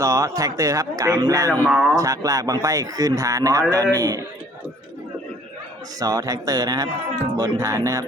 ซอแท็กเตอร์ครับกำลังชักลากบังไฟขึ้นฐานนะครับตอนนี้ซอแท็กเตอร์นะครับ บนฐานนะครับ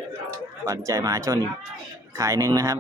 ขวัญใจมหาชนอีกขายหนึ่งนะครับ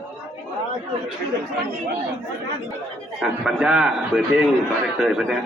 อะปัญญาเปิดเพลงตอนเตยเพื่อนนะ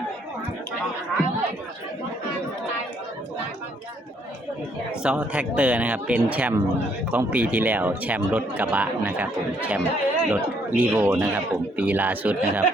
ซอแท็กเตอร์นะครับ เป็นแชมป์ของปีที่แล้ว แชมป์รถกระบะนะครับ ผมแชมป์รถรีโวนะครับ ผมปีล่าสุดนะครับ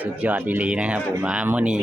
สุดยอดดีหลีนะครับ ผมมาเมื่อนี้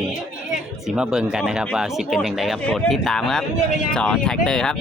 สิมาเบิ่งกันนะครับ ว่าสิเป็นอย่างไรครับโปรดติดตามครับซอแท็กเตอร์ครับ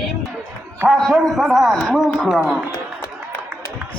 ขาดเชิงสถานมือเครื่อง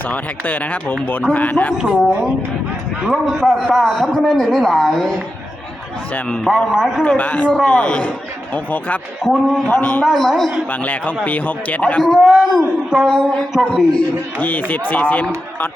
ซอแท็กเตอร์นะครับ ผมบนขึ้นฐานสูครังบสูงลงตาตาทำคะแนนได้หลาย แชมป์เป้าหมายคือเลกขระบะสี่ร้อยปี66ครับ คุณทำได้ไหมบางแรกของปี67ขอนะครับทีมงานจงโชคดี20 40อ่อน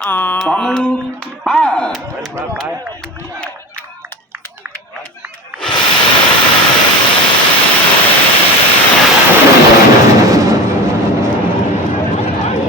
สองหนึ่งไป้าๆ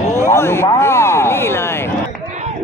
โอ้ยนี่เลย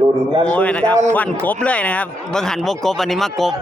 ลุ้นกันโอ้ยลุ้นนะคกัรับนควันกบเลยนะครับ เบิ่งหันบกกบอันนี้มากบ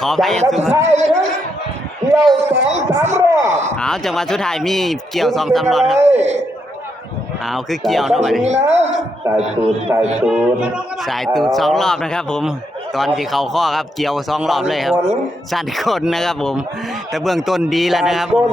ขอไปจากยังด้านสูงซ้ายนะครับเที่ยวสองสามรอบเอาจังหวะสุดท้ายมีเกี่ยวสองสามรอบครับเอาคือเกี่ยวนะบัดนี้นะสายตูดสายตูดสายตูดสองรอบนะครับ ผมตอนที่เขาข้อครับเกี่ยวสองรอบเลยครับ สั้นคนนะครับผม แต่เบื้องต้นดีแล้วนะครับก้น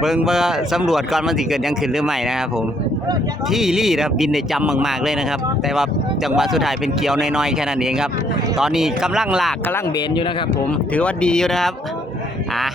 เบิ่งเบอร์สำรวจก่อนมันสิเกิดหยังขึ้นหรือไม่นะครับผม ที่รี่นะครับบินได้จำมาก ๆ เลยนะครับ แต่ว่าจังหวะสุดท้ายเป็นเกี่ยวน้อยๆแค่นั้นเองครับ ตอนนี้กำลังลากกำลังเบนอยู่นะครับ ผมถือว่าดีอยู่นะครับอะ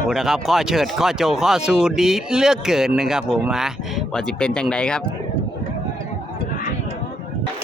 โอ้นะครับข้อเฉิดข้อโจข้อสูดีเลือกเกินนะครับผมอะว่าสิเป็นจังไดครับ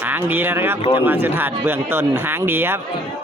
หางดีแล้วนะครับจังหวะสุดท้ายเบื้องต้นหางดีครับ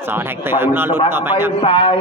สอแท็กเตอร์รับรอลุ้นต่อไปครับสาย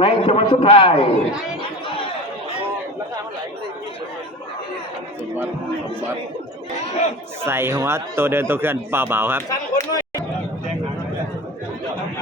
ในจังหวัดสุดท้าย ใส่หัวตัวเดินตัวเคลื่อนเบาๆครับ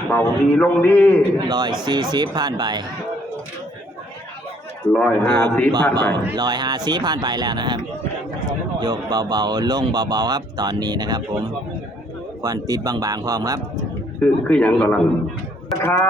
เบาดีลงดีร้อยสี่สิบผ่านไปร้อยห้าสิบพันไปร้อยห้าสิบผ่านไปแล้วนะครับยกเบาๆลงเบาๆครับตอนนี้นะครับ ผมควันติดบางๆพร้อมครับ คือคืออย่างก่อนหลัง ราคา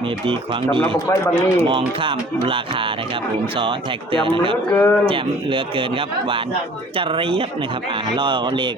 เมดีขวางสำดีหรับผมไปบันนี้มองข้ามราคานะครับ ผมซอแท็กเตอแจ่ร์มนะเหคลืรัอบเกินแจมเหลือเกินครับ หวานจริยบนะครับอ่าล่อเลข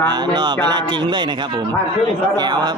อ่าล่อเวลาจริงเลยนะครับ ผมผ่านขึ้นสถานแก้วครับ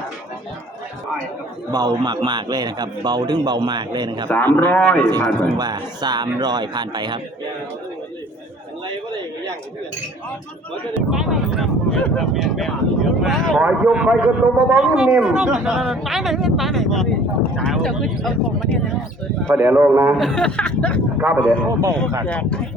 เบามากๆเลยนะครับ เบาถึงเบามากเลยนะครับสามร้อยซึ่งผ่านไปผมว่าสามร้อยผ่านไปครับ ขอยกไปคือตัวเบาๆนิ่มตายไหนไม่ตายไหนบ่เดี๋ยวคือเอาของมาเนี่ยนะๆประเดี๋ยวลงนะข้าไปเดี๋ยว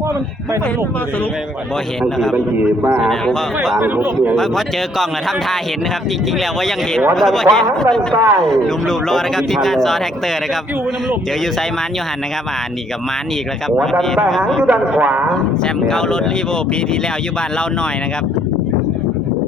ว่ามันไม่สรุปสรุปบ่เห็นบัญนะชีครับบัญชีมาหาผมเพราะสามผมเพียงเพราะเพราะเจอกล้องนะทำท่าเห็นนะครับ จริง ๆ แล้วว่ายังเห็นหัวด้านบ่ขวาเห็นด้านซ้ายลุมๆรอนะครับทีมงานซอแท็กเตอร์นะครับอยู่น้ำลมเจออยู่ไซมันอยู่หันนะครับอ่านี่กับมันอีกแล้วครับหัวด้านซ้ายหางอยู่ด้านขวาแชมป์เก่ารถรีโวปีที่แล้วอยู่บ้านเราหน่อยนะครับ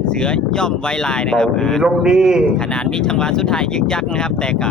เสือย่อมไวลายนะเบาครับดีอ่าลงดีขนาดมีจังหวะสุดท้ายยึกยักนะครับ แต่ก็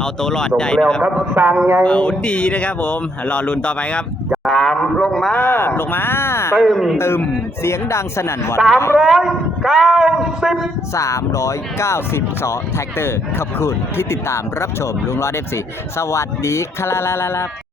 เอาตัวรอดส่งได้แล้วนะคครัรับบสั่งใหญ่เอาดีนะครับผมรอลุ้นต่อไปครับจามลงมา ลงมาตึมตึมเสียงดังสนั่นหวั่นสามร้อยเก้าสิบ390สอแท็กเตอร์ขอบคุณที่ติดตามรับชมลุงรอดเอฟซีสวัสดีครับ